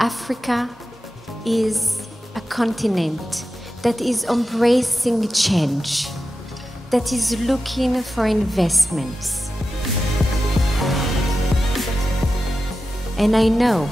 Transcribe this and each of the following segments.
Africa is a continent that is embracing change, that is looking for investments. And I know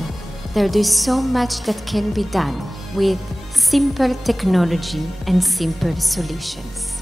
there is so much that can be done with simple technology and simple solutions.